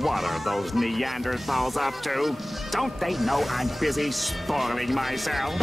What are those Neanderthals up to? Don't they know I'm busy spoiling myself?